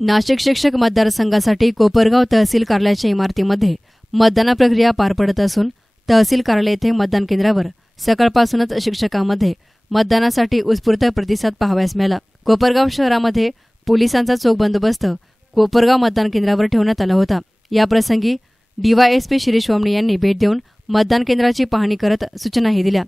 नाशिक शिक्षक मतदारसंघासाठी कोपरगाव तहसील कार्यालयाच्या इमारतीमध्ये मतदान प्रक्रिया पार पडत असून तहसील कार्यालय येथे मतदान केंद्रावर सकाळपासूनच शिक्षकांमध्ये मतदानासाठी उत्स्फूर्त प्रतिसाद पाहावयास मिळाला. कोपरगाव शहरामध्ये पोलिसांचा चोख बंदोबस्त कोपरगाव मतदान केंद्रावर ठेवण्यात आला होता. याप्रसंगी डीवायएसपी शिरीष वामणे यांनी भेट देऊन मतदान केंद्राची पाहणी करत सूचनाही दिल्या.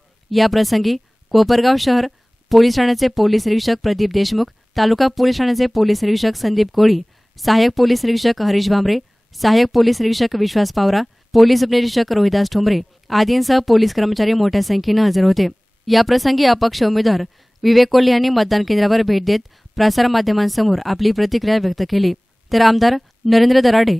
याप्रसंगी कोपरगाव शहर पोलीस ठाण्याचे पोलीस निरीक्षक प्रदीप देशमुख तालुका पोलीस ठाण्याचे पोलीस निरीक्षक संदीप कोळी सहाय्यक पोलीस निरीक्षक हरीश भांबरे सहाय्यक पोलीस निरीक्षक विश्वास पावरा पोलीस उपनिरीक्षक रोहिदास ठोंबरे आदींसह पोलीस कर्मचारी मोठ्या संख्येनं हजर होते. याप्रसंगी अपक्ष उमेदवार विवेक कोल्हे यांनी मतदान केंद्रावर भेट देत प्रसारमाध्यमांसमोर आपली प्रतिक्रिया व्यक्त केली. तर आमदार नरेंद्र दराडे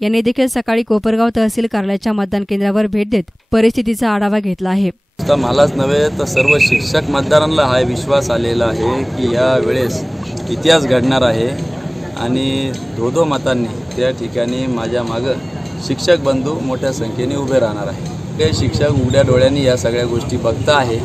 यांनी देखील सकाळी कोपरगाव तहसील कार्यालयाच्या मतदान केंद्रावर भेट देत परिस्थितीचा आढावा घेतला आहे. मलाच नव्हे तर सर्व शिक्षक मतदारांना हा विश्वास आलेला आहे की या वेळेस इतिहास घडणार आहे आणि धोधो मतांनी त्या ठिकाणी माझ्या मागं शिक्षक बंधू मोठ्या संख्येने उभे राहणार आहे. ते शिक्षक उघड्या डोळ्यांनी या सगळ्या गोष्टी बघता आहे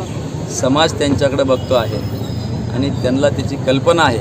समाज त्यांच्याकडे बघतो आहे आणि त्यांना त्याची कल्पना आहे.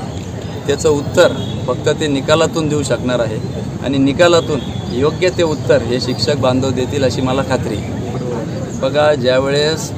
त्याचं उत्तर फक्त ते निकालातून देऊ शकणार आहे आणि निकालातून योग्य ते उत्तर हे शिक्षक बांधव देतील अशी मला खात्री आहे. बघा ज्यावेळेस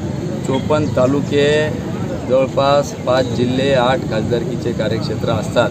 चोपन्न तालुके जवळपास पाच जिल्हे आठ खासदारकीचे कार्यक्षेत्र असतात.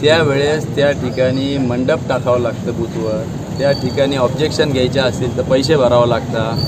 त्यावेळेस त्या ठिकाणी मंडप टाकावं लागतं बूथवर. त्या ठिकाणी ऑब्जेक्शन घ्यायचे असतील तर पैसे भरावं लागतात.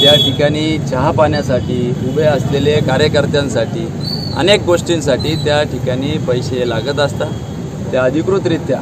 त्या ठिकाणी चहा पाण्यासाठी उभे असलेले कार्यकर्त्यांसाठी अनेक गोष्टींसाठी त्या ठिकाणी पैसे लागत असतात. त्या अधिकृतरित्या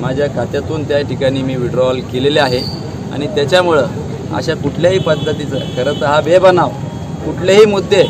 माझ्या खात्यातून त्या ठिकाणी मी विड्रॉल केलेले आहे. आणि त्याच्यामुळं अशा कुठल्याही पद्धतीचं खरं तर हा बेबनाव कुठलेही मुद्दे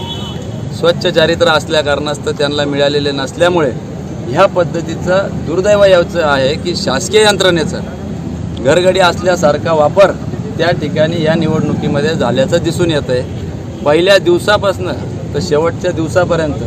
स्वच्छ चारित्र्य असल्या कारणास्तव त्यांना मिळालेले नसल्यामुळे ह्या पद्धतीचं दुर्दैव याचं आहे की शासकीय यंत्रणेचं घरगडी असल्यासारखा वापर त्या ठिकाणी या निवडणुकीमध्ये झाल्याचं दिसून येतं आहे पहिल्या दिवसापासनं तर शेवटच्या दिवसापर्यंत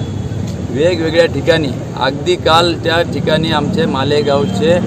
वेगवेगळ्या ठिकाणी अगदी काल त्या ठिकाणी आमचे मालेगावचे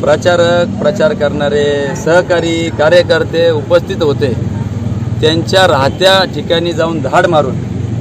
प्रचारक प्रचार करणारे सहकारी कार्यकर्ते उपस्थित होते. त्यांच्या राहत्या ठिकाणी जाऊन धाड मारून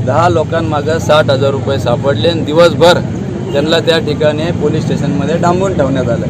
दहा लोकांमागं साठ हजार रुपये सापडले आणि दिवसभर त्यांना त्या ठिकाणी पोलीस स्टेशनमध्ये डांबून ठेवण्यात आलं.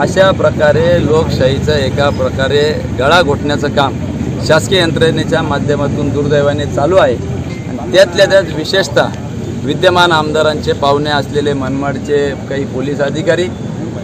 अशा प्रकारे लोकशाहीचं एका प्रकारे गळा घोटण्याचं काम शासकीय यंत्रणेच्या माध्यमातून दुर्दैवाने चालू आहे. आणि त्यातल्या त्यात विशेषतः विद्यमान आमदारांचे पाहुणे असलेले मनमाडचे काही पोलीस अधिकारी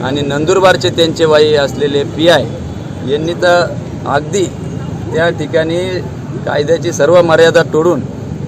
आणि नंदुरबारचे त्यांचे वाई असलेले पी आय यांनी तर अगदी त्या ठिकाणी कायद्याची सर्व मर्यादा तोडून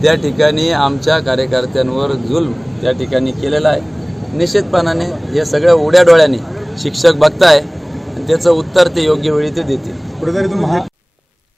त्या ठिकाणी आमच्या कार्यकर्त्यांवर जुल्म त्या ठिकाणी केलेला आहे. निश्चितपणाने हे सगळं उड्या डोळ्याने शिक्षक बघताय आणि त्याचं उत्तर ते योग्य वेळी ते देतील.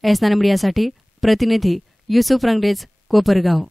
एस नान मीडियासाठी प्रतिनिधी युसुफ रंगरेज कोपरगाव.